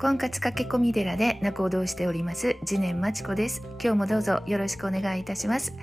婚活駆け込み寺で仲人をしております次年まちこです。今日もどうぞよろしくお願いいたします。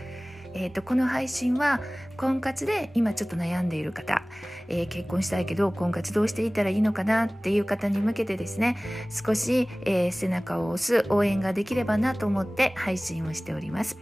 えーと、この配信は婚活で今ちょっと悩んでいる方、えー、結婚したいけど婚活どうしていったらいいのかなっていう方に向けてですね少し、えー、背中を押す応援ができればなと思って配信をしております。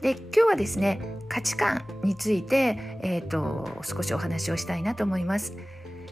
で今日はですね価値観について、えーと少しお話をしたいなと思います。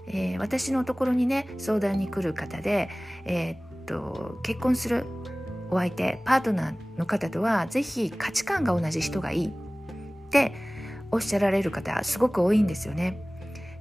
えー、私のところにね相談に来る方で、えー、っと結婚するお相手パートナーの方とは是非価値観が同じ人がいいっておっしゃられる方すごく多いんですよね。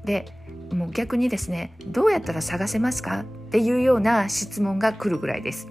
でもう逆にですねどうやったら探せますか？っていうような質問が来るぐらいです。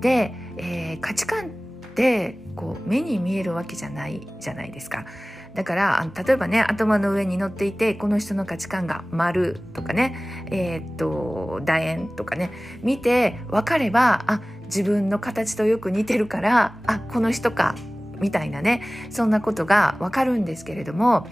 で、えー、価値観ってこう目に見えるわけじゃないじゃないですか。だから例えばね頭の上に乗っていてこの人の価値観が丸とかねえー、っと楕円とかね見て分かればあ自分の形とよく似てるからあこの人かみたいなねそんなことが分かるんですけれども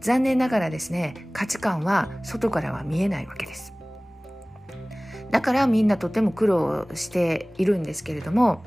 残念ながらですね価値観は外からは見えないわけです。だからみんなとても苦労しているんですけれども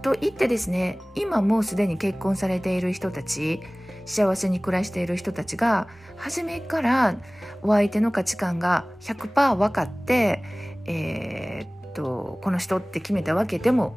と言ってですね今もうすでに結婚されている人たち幸せに暮らしている人たちが初めからお相手の価値観が100%分かって、えー、っとこの人って決めたわけでも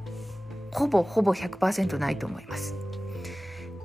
ほぼほぼ100%ないと思います。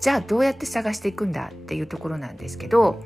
じゃあどうやって探していくんだっていうところなんですけど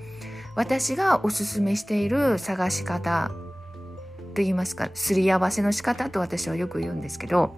私がおすすめしている探し方といいますかすり合わせの仕方と私はよく言うんですけど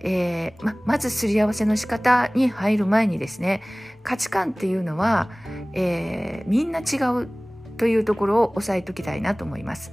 えー、ままずすり合わせの仕方に入る前にですね価値観っていうのは、えー、みんな違うというところを押さえときたいなと思います。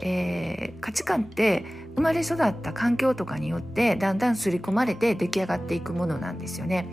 えー、価値観って生まれ育った環境とかによってだんだん刷り込まれて出来上がっていくものなんですよね。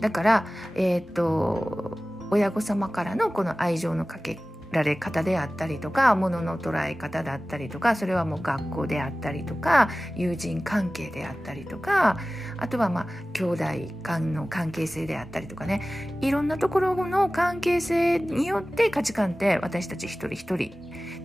だから、えー、っと親御様からのこの愛情のかけられ方であったりとかものの捉え方だったりとかそれはもう学校であったりとか友人関係であったりとかあとはまあ兄弟間の関係性であったりとかねいろんなところの関係性によって価値観って私たち一人一人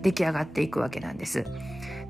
出来上がっていくわけなんです。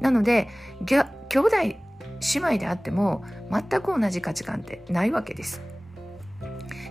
なので兄弟姉妹であっても全く同じ価値観ってないわけです。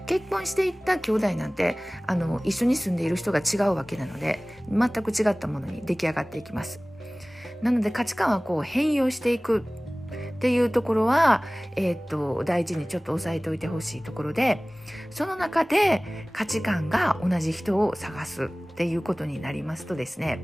結婚していった兄弟なんてあの一緒に住んでいる人が違うわけなので全く違ったものに出来上がっていきますなので価値観はこう変容していくっていうところは、えー、っと大事にちょっと押さえておいてほしいところでその中で価値観が同じ人を探すっていうことになりますとですね、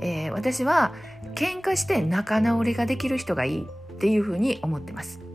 えー、私は喧嘩して仲直りができる人がいいっていうふうに思ってます。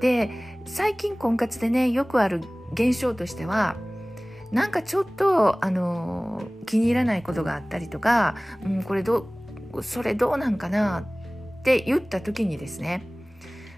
で最近婚活でねよくある現象としてはなんかちょっとあの気に入らないことがあったりとか、うん、これどそれどうなんかなって言った時にですね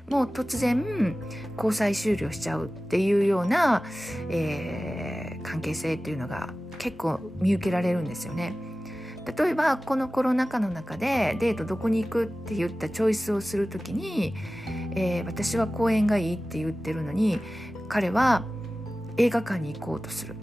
もう突然交際終了しちゃうっていうような、えー、関係性っていうのが結構見受けられるんですよね。例えばこのコロナ禍の中でデートどこに行くって言ったチョイスをする時にえー、私は公園がいいって言ってるのに彼は映画館に行こうとする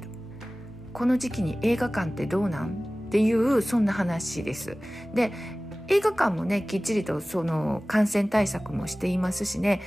この時期に映画館ってどうなん？っていうそんな話です。で映画館もねきっちりとその感染対策もしていますしね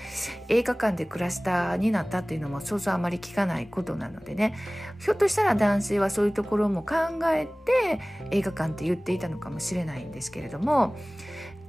映画館でクラスターになったっていうのもそうそうあまり聞かないことなのでねひょっとしたら男性はそういうところも考えて映画館って言っていたのかもしれないんですけれども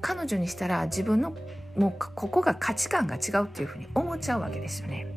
彼女にしたら自分のもうここが価値観が違うっていうふうに思っちゃうわけですよね。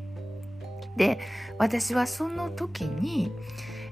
で私はその時に、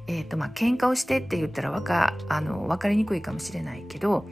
えーとまあ喧嘩をしてって言ったらわかあの分かりにくいかもしれないけど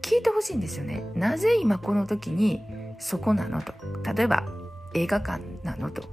聞いてほしいんですよね。なぜ今この時にそこなのと例えば映画館なのと。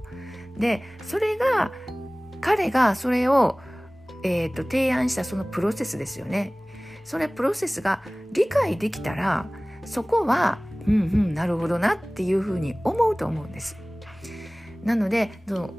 でそれが彼がそれを、えーと提案したそのプロセスですよね。それプロセスが理解できたらそこはうんうんなるほどなっていうふうに思うと思うんです。なのでその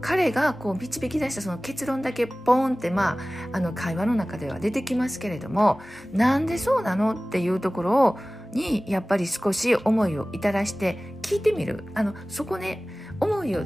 彼がこう導き出したその結論だけポーンってまああの会話の中では出てきますけれどもなんでそうなのっていうところをにやっぱり少し思いを至らして聞いてみるあのそこね思いを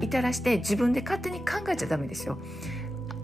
至らして自分で勝手に考えちゃダメですよ。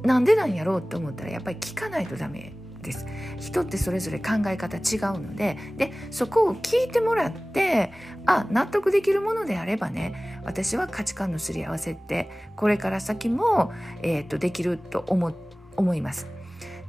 なんでなんやろうって思ったらやっぱり聞かないとダメです人ってそれぞれ考え方違うのででそこを聞いてもらってあ納得できるものであればね私は価値観のすり合わせってこれから先も、えーと、できると思思います。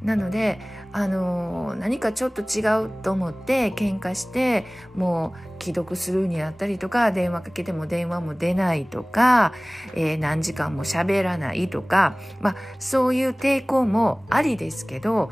なのであの何かちょっと違うと思って喧嘩してもう既読するにあったりとか電話かけても電話も出ないとか、えー、何時間も喋らないとか、まあ、そういう抵抗もありですけど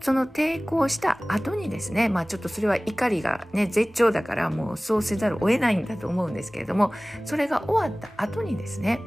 その抵抗した後にですねまあちょっとそれは怒りがね絶頂だからもうそうせざるを得ないんだと思うんですけれどもそれが終わった後にですね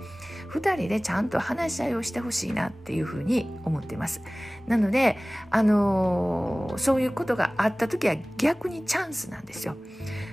2人でちゃんと話し合いをしてほしいなっていうふうに思ってます。なので、あのー、そういうことがあった時は逆にチャンスなんですよ。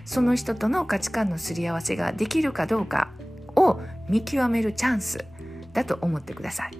その人との価値観のすり合わせができるかどうかを見極めるチャンスだと思ってください。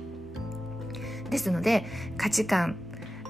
ですので価値観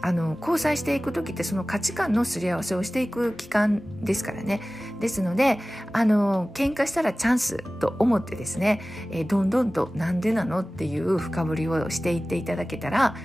あの交際していく時ってその価値観のすり合わせをしていく期間ですからねですのであの喧嘩したらチャンスと思ってですね、えー、どんどんとなんでなのっていう深掘りをしていっていただけたら、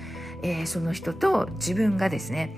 えー、その人と自分がですね、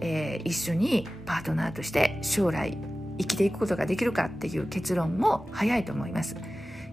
えー、一緒にパートナーとして将来生きていくことができるかっていう結論も早いと思います。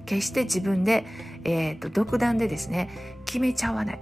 決して自分で、えーと独断でですね決めちゃわない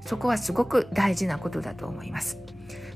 そこはすごく大事なことだと思います。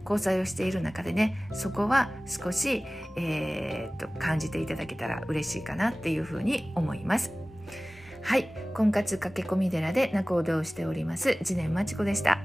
交際をしている中でねそこは少し、えー、と感じていただけたら嬉しいかなっていうふうに思います。はい。婚活駆け込み寺で仲人をしております次年まちこでした、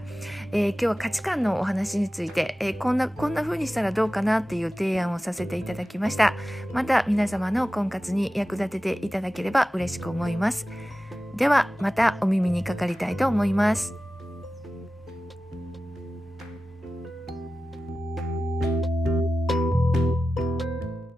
えー、今日は価値観のお話について、えー、こんなこんな風にしたらどうかなっていう提案をさせていただきました。また皆様の婚活に役立てていただければ嬉しく思います。ではまたお耳にかかりたいと思います。